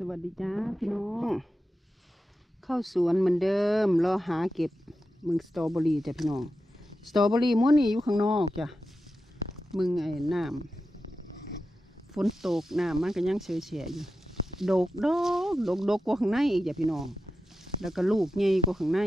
สวัสดีจ้าพี่น้อง เข้าสวนเหมือนเดิมรอหาเก็บมึงสตรอเบอรี่จ้ะพี่น้อง สตรอเบอรี่ม้วนนี่อยู่ข้างนอกจ้ะมึงไอ้น้ำฝนตกน้ำมันก็ยังเฉยเฉียอยู่ดกดอกดกดกกว่าข้างในอีกจ้ะพี่น้อง แล้วก็ลูกใหญ่กว่าข้างใน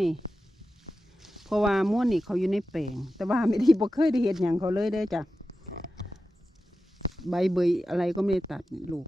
เพราะว่าม้วนนี่เขาอยู่ในแปลง แต่ว่าไม่ได้บ่เคยได้เห็นอย่างเขาเลยได้อจ้ะใบเบยอะไรก็ไม่ได้ตัดนี่ลูก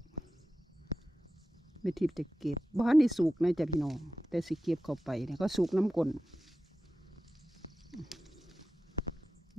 ไม่ทิพจะเก็บบ้านนี่สุกนะจ๊ะพี่น้อง แต่สิเก็บเข้าไปเนี่ยก็สุกน้ำกลน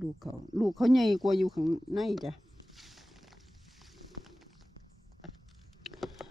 ลูกเขาลูกเขาใหญ่กว่าอยู่ข้างในจ้ะ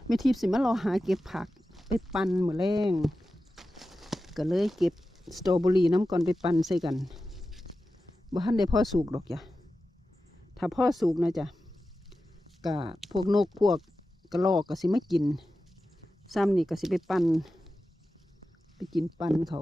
ไม่ทิพสิมารอหาเก็บผักไปปั่นมือแรงก็เลยเก็บสตรอเบอรี่น้ำก่อนไปปั่นใส่กันบ้านได้พ่อสุกดอกจ้ะถ้าพ่อสุกนะจ๊ะก็พวกนกพวกกระรอกก็สิมากิน ซ้ำนี่ก็สิไปปั่นไปกินปั่นเขา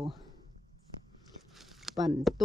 ปั่นโต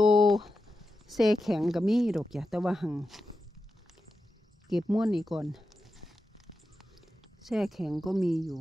เซแข็งก็มีดอกจ้ะแต่ว่าหังเก็บม้วนนี่ก่อนแช่แข็งก็มีอยู่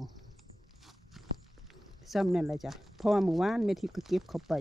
ซ้ำนั่นแหละจ้ะเพราะว่าเมื่อวานแม่ทิพก็เก็บเขาไป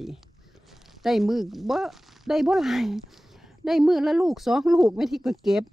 ได้มือบ่ได้บ่หลายได้มือละลูกสองลูกแม่ทิพก็เก็บ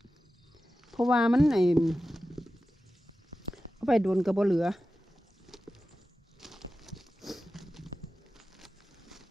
เพราะว่ามันไอเอาไปโดนก็บ่เหลือ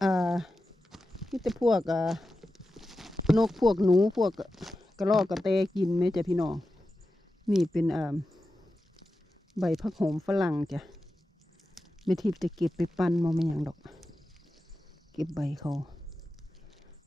อ่าที่แต่พวกอ่านกพวกหนูพวกกระรอกกระแตกินไหมจ้ะพี่น้อง นี่เป็นอ่าใบพักโหมฝรั่งจ้ะไม่ทิพจะเก็บไปปั่นมาไม่ยังดอก เก็บใบเขา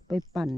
ไปปั่น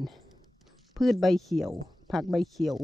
พืชใบเขียว ผักใบเขียว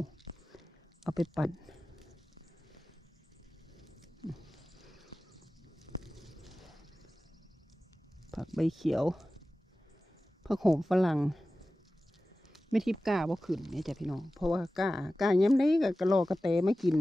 เอาไปปั่นผักใบเขียว ผักโหมฝรั่งไม่ทิพย์กล้าบ่ขึ้นเนี่ยจ้ะพี่น้อง เพราะว่ากล้ากล้าย้ำได้กับกระรอกกระแตไม่กิน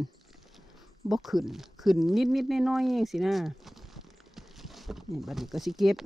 บ่ขึ้นขึ้นนิดนิดๆน้อยเองสินะนี่บัดนี้ก็สิเก็บ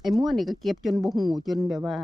ไอ้ม้วนนี่ก็เก็บจนบ่หูจนแบบว่า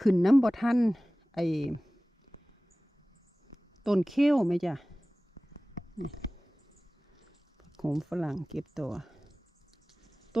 ขึ้นน้ำบ่ทันไอ้ต้นเขี้ยวไหมจ้ะนี่ผักโหมฝรั่งเก็บตัว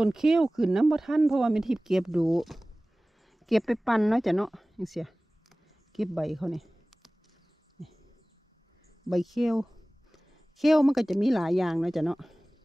ต้นเขี้ยวขึ้นน้ำบ่ทันเพราะว่าไม่ทิพย์เก็บดู เก็บไปปั่นเนาะจ้ะเนาะยังเสียเก็บใบเขาเนี่ยใบเขี้ยวเขี้ยวมันก็จะมีหลายอย่างเนาะจ้ะเนาะ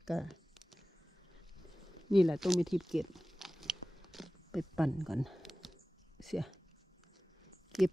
ก็นี่แหละต้องม่ทิพย์เก็บ ไปปั่นก่อน เสียเก็บ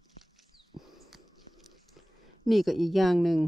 นี่ก็อีกอย่างหนึ่ง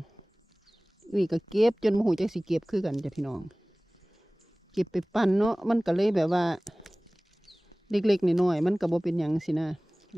นี่ก็เก็บจนมโหจักสิเก็บคือกันจ้ะพี่น้อง เก็บไปปั่นเนาะมันก็เลยแบบว่า เล็กๆน้อยๆมันก็บ่เป็นหยังสินะ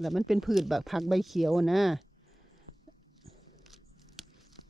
แล้วมันเป็นพืชแบบผักใบเขียวนะ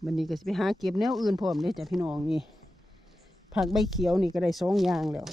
มันนี่ก็สิไปหาเก็บแนวอื่นพร้อมเด้อจ้ะพี่น้องนี่ผักใบเขียวนี่ก็ได้สองอย่างแล้ว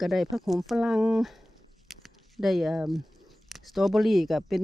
ก็ได้ผักโหมฝรั่งได้สตรอเบอรี่กับเป็น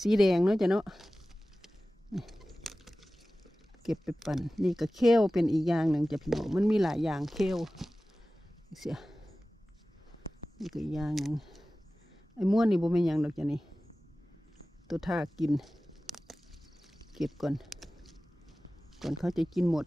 สีแดงเนาะจ้ะเนาะ เก็บไปปั่นนี่ก็เคลเป็นอีกอย่างหนึ่งจะพี่น้องมันมีหลายอย่างเคลเสียนี่ก็อีกอย่างหนึ่งไอ้ม้วนนี่บ่เป็นหยังดอกจ้ะนี่ตัวท่ากิน เก็บก่อน ก่อนเขาจะกินหมด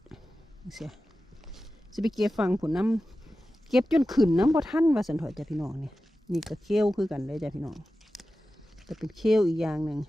เสียจะไปเก็บฟังผลน้ำเก็บจนขึ้นน้ำบ่ทันว่าสันถอยจ้ะพี่น้องเนี่ยนี่ก็เคลคือกันเลยจ้ะพี่น้องแต่เป็นเคลอีกอย่างหนึ่ง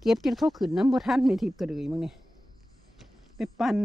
เก็บจนเขาขึ้นน้ำบ่ทันไม่ทิพกระดือยมั้งเนี่ย ไปปั่น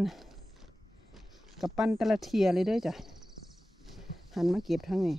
กับปั่นตะละเทียเลยด้อจ้ะ หันมาเก็บทั้งนี้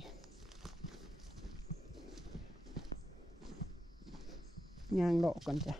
ยางเลาะก่อนจ้ะ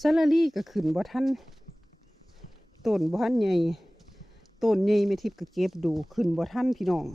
ซาลารี่ก็ขึ้นบ่ทันต้นบ่ทันใหญ่ต้นใหญ่ไม่ทิพย์ก็เก็บดูขึ้นบ่ทันพี่น้อง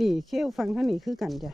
นี่เขี้ยวฟังท่างนี้คือกันจ้ะ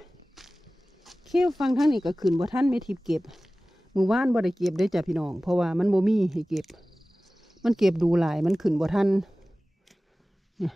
เข้วฟังทั้งนี้ก็ขึ้นบ่ท่านไม่ทิพเก็บมือว่านบ่ได้เก็บได้จ้ะพี่น้อง เพราะว่ามันบ่มีให้เก็บ มันเก็บดูหลายมันขึ้นบ่ท่านเนี่ย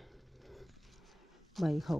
ใบเขา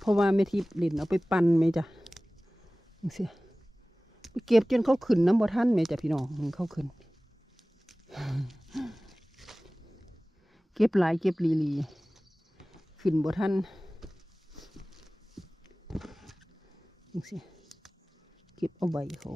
เพราะว่าไม่ทิพย์ลินเอาไปปั่นไหมจ้ะจังซี่ไปเก็บจนเขาขึ้นน้ำบ่ท่านไหมจ้ะพี่น้องมันเขาขึ้น เก็บหลายเก็บลีลีขึ้นบ่ทัน จังซี่เก็บเอาใบเขา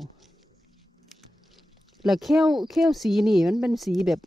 แล้วแค้วแค้วสีนี่มันเป็นสีแบบ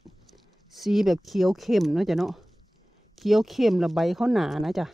สีแบบเขียวเข้มเนาะจ้ะเนาะเขียวเข้มแล้วใบเขาหนานะจ้ะ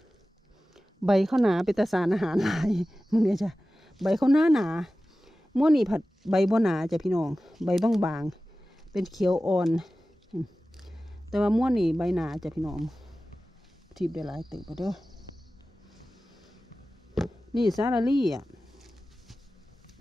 ใบเขาหนาเป็นตาสารอาหารหลายมึงเนี่ยจ้ะใบเขาหนาหนาม้วนนี่ผัดใบบ่หนาจ้ะพี่น้อง ใบบางๆเป็นเขียวอ่อน แต่ว่าม้วนนี่ใบหนาจ้ะพี่น้องทิบได้หลายตึกไปเด้อ นี่ซาลารี่อะ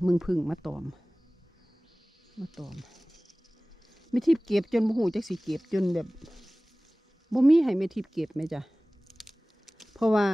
มึงพึ่งมาตอม มาตอมไม่ทิพย์เก็บจนบ่หูจักสิเก็บจนแบบบ่มีให้ไม่ทิพย์เก็บไหมจ้ะเพราะว่า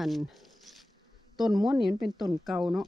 ต้นม้วนนี่มันเป็นต้นเก่าเนาะ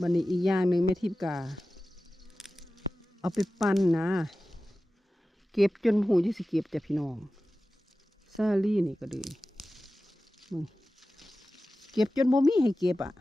บันนี้อีกอย่างหนึ่งไม่ทิพย์กา เอาไปปั้นนะ เก็บจนบ่หูจักสิเก็บจ้ะพี่น้องซาลี่นี่ก็ดีมึง เก็บจนบ่มีให้เก็บอะ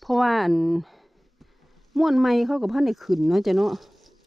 เพราะว่าม่วนไม้เขากับพันในขึ้นเนาะจ้ะเนาะ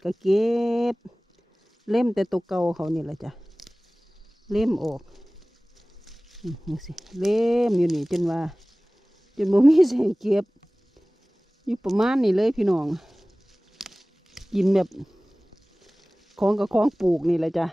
ก็เก็บ เล่มแต่ตัวเก่าเขานี่แหละจ้ะ เล่มออกนี่สิ เล่มอยู่นี่จนว่า จนบ่มีให้เก็บ อยู่ประมาณนี้เลยพี่น้องกินแบบของกับของปลูกนี่แหละจ้ะ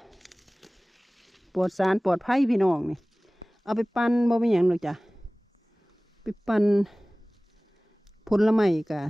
ปลอดสารปลอดภัยพี่น้องนี่ เอาไปปั่นบ่เป็นหยังหรอกจ้ะ ไปปั่นผลไม้กะ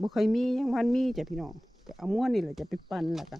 บ่เคยมียังพันมีจ้ะพี่น้องก็เอาม้วนนี่แหละจะไปปั่นแล้วก็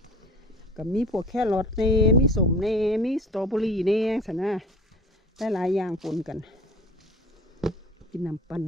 ก็มีพวกแครอทเนมีสมเนมีสตรอเบอรี่เน่สันนะได้หลายอย่างปนกันกินน้ำปั่น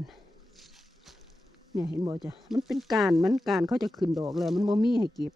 เนี่ยเห็นบ่จ้ะมันเป็นการมันการเขาจะขึ้นดอกแล้วมันบ่มีให้เก็บ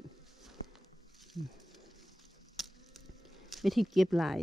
ไม่ที่เก็บหลาย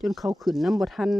จนเขาขึ้นน้ำบ่ทัน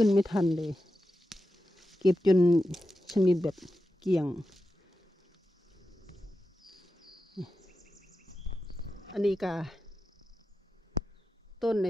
ขึ้นไม่ทันเลย เก็บจนชนิดแบบเกลี่ยง อันนี้กาต้นใน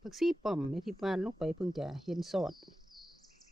ผักซี่ป่อมในที่บ้านลงไปเพิ่งจะเห็นสอด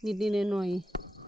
นิดนิดหน่อย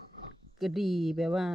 ๆก็ดีแบบว่า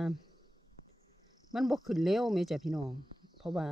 มันบกขึ้นเร็วไหมจ้ะพี่น้อง เพราะว่า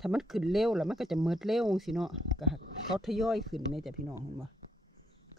ถ้ามันขึ้นเร็วแล้วมันก็จะเมิดเร็วสิเนาะก็เขาทยอยขึ้นไหมจ้ะพี่น้องเห็นบ่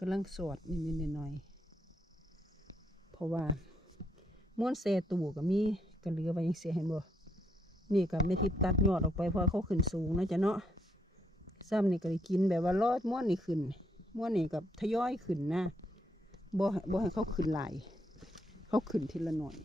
กำลังสอดนิดๆหน่อยๆเพราะว่าม้วนเซตู่ก็มีก็เหลือไว้ยังเสียเห็นบ่นี่ก็ไม่ทิพตัดยอดออกไปเพราะเขาขึ้นสูงนะจ๊ะเนาะซ้ำนี่ก็ได้กินแบบว่ารอดม้วนนี่ขึ้นม้วนนี่กับทยอยขึ้นนะบ่ให้บ่ให้เขาขึ้นหลายเขาขึ้นทีละหน่อย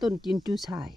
ต้นจินจูชาย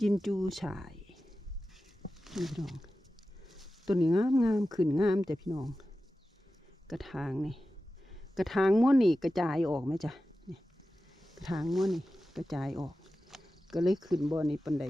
จินจูชายพี่น้องต้นนี้งามงามขึ้นงามแต่พี่น้อง กระถางนี่กระถางม้วนนี่กระจายออกไหมจ๊ะกระถางม้วนนี่กระจายออก ก็เลยขึ้นบอนนี่ปันใด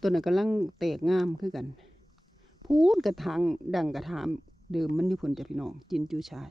ต้นนั้นกำลังแตกงามขึ้นกัน พูดกระถางดังกระถามเดิมมันอยู่ผลจ้ะพี่น้อง จินจูชาย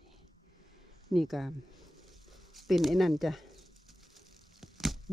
นี่ก็เป็นไอ้นั่นจ้ะ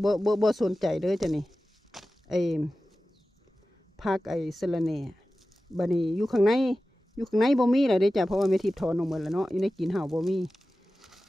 บ่บ่บ่สนใจเด้อจ้ะนี่ ไอ้พักไอ้สะระแหน่บัดนี้อยู่ข้างในอยู่ข้างในบ่มีแล้วเด้จ้ะเพราะว่าไม่ทิพย์ถอนออกหมดแล้วเนาะอยู่ในกินเห่าบ่มี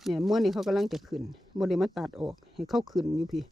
เนี่ยม้วนนี่เขากำลังจะขึ้นบ่ได้มาตัดออก ให้เขาขึ้นอยู่พี่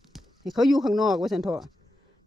ให้เขาอยู่ข้างนอกว่าฉันเถอะ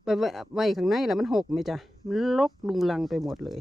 ไปไว้ข้างในแล้วมันหกไหมจ้ะมันลกลุงลังไปหมดเลย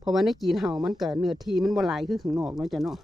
เพราะว่าในกินเห่ามันเก็เนื้อที่มันบ่หลายคือข้างนอกเนาะจ้ะเนาะ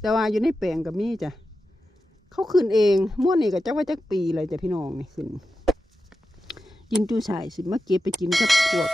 แต่ว่าอยู่ในแปลงก็มีจ้ะเขาขึ้นเองม้วนนี่ก็จักว่าจักปีเลยจ้ะพี่น้องนี่ขึ้น กินจูชายสิมาเก็บไปกินกับขวด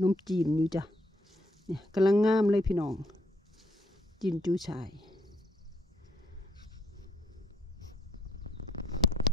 นมจีนอยู่จ้ะเนี่ยกำลังงามเลยพี่น้อง จินจูชาย